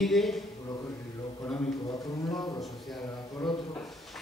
lo, económico va por un lado, lo social va por otro,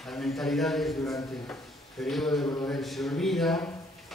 las mentalidades durante el periodo de Brodel se olvidan,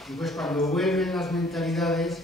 y pues cuando vuelven las mentalidades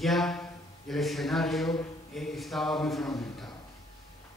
ya el escenario eh, estaba muy fragmentado.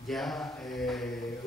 Ya eh,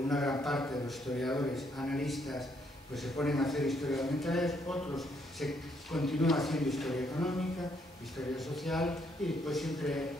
una gran parte de los historiadores, analistas, pues se ponen a hacer historia de mentalidades, otros se continúan haciendo historia económica, historia social, y después siempre,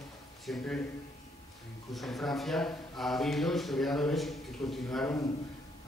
siempre incluso en Francia, ha habido historiadores que continuaron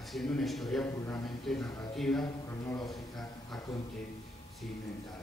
haciendo una historia puramente narrativa, cronológica, acontecimental.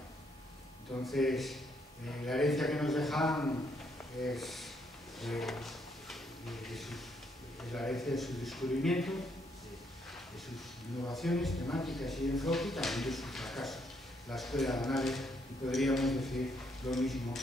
Entonces, eh, la herencia que nos dejan es, eh, es, la herencia de su descubrimiento, de, sus innovaciones temáticas y enfoque, y también de sus fracasos. La escuela de análisis, y podríamos decir lo mismo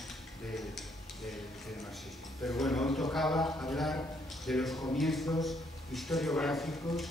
del, marxismo. Pero bueno, hoy tocaba hablar de los comienzos historiográficos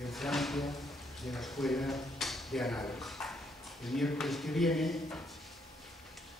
en Francia de la Escuela de Análisis. El miércoles que viene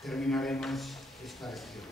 terminaremos esta lección.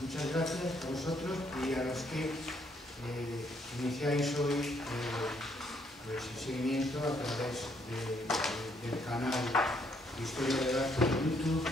Muchas gracias a vosotros y a los que eh, iniciáis hoy eh, pues, el seguimiento a través del canal Historia de Arte de YouTube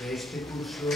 de este curso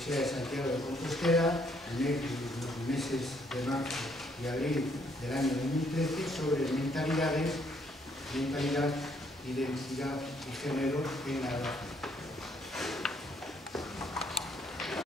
Universidad de Santiago de Compostela en los meses de marzo y abril del año 2013 sobre mentalidades, mentalidad, identidad y género en la educación.